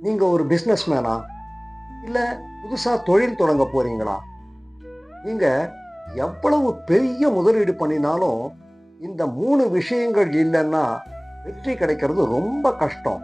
நீங்கள் ஒரு பிஸ்னஸ் மேனா இல்லை புதுசாக தொழில் தொடங்க போகிறீங்களா நீங்கள் எவ்வளவு பெரிய முதலீடு பண்ணினாலும் இந்த மூணு விஷயங்கள் இல்லைன்னா வெற்றி கிடைக்கிறது ரொம்ப கஷ்டம்.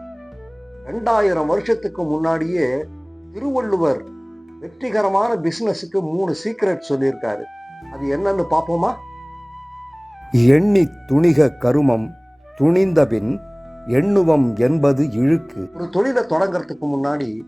ரெண்டாயிரம் வருஷத்துக்கு முன்னாடியே திருவள்ளுவர் வெற்றிகரமான பிஸ்னஸுக்கு மூணு சீக்ரெட் சொல்லியிருக்காரு. அது என்னன்னு பார்ப்போமா? எண்ணி துணிக கருமம் துணிந்தபின் எண்ணுவம் என்பது இழுக்கு. ஒரு தொழிலை தொடங்குறதுக்கு முன்னாடி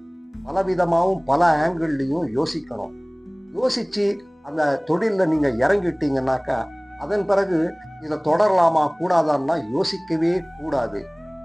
பலவிதமாகவும் பல ஆங்கிள்லையும் யோசிக்கணும். யோசிச்சு அந்த தொழிலில் நீங்க இறங்கிட்டீங்கன்னாக்கா அதன் பிறகு இதை தொடரலாமா கூடாதான்னா யோசிக்கவே கூடாது.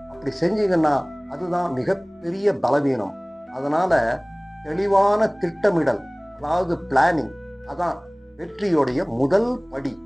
அப்படி செஞ்சீங்கன்னா அதுதான் மிகப்பெரிய பலவீனம். அதனால தெளிவான திட்டமிடல் அதாவது பிளானிங் அதான் வெற்றியோடைய முதல் படி.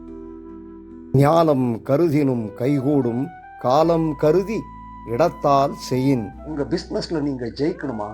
ஞானம் கருதினும் கைகூடும் காலம் கருதி இடத்தால் செயின். உங்க பிசினஸ்ல நீங்க ஜெயிக்கணுமா?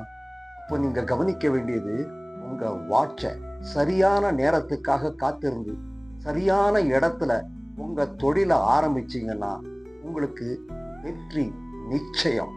அப்போ நீங்க கவனிக்க வேண்டியது உங்க வாட்சை சரியான நேரத்துக்காக காத்திருந்து சரியான இடத்துல உங்க தொழிலை ஆரம்பிச்சீங்கன்னா உங்களுக்கு வெற்றி நிச்சயம்.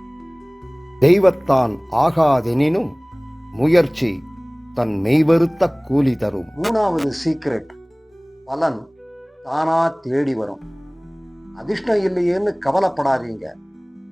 தெய்வத்தான் ஆகாதெனினும் முயற்சி தன் மெய்வருத்த கூலி தரும். மூணாவது சீக்ரெட் பலன் தானா தேடி வரும். அதிர்ஷ்டம் இல்லையேன்னு கவலைப்படாதீங்க.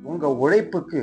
உங்க உழைப்புக்கு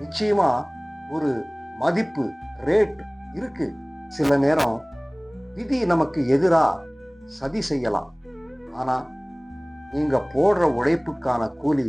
நிச்சயமா ஒரு மதிப்பு ரேட் இருக்கு. சில நேரம் விதி நமக்கு எதிராக சதி செய்யலாம். ஆனா நீங்க போடுற உழைப்புக்கான கூலி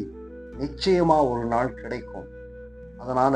நிச்சயமா ஒரு நாள் கிடைக்கும். அதனால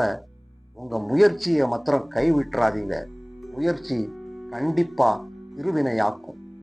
உங்க முயற்சியை மாத்திரம் கைவிட்டுறாதீங்க. முயற்சி கண்டிப்பா இருவினையாக்கும்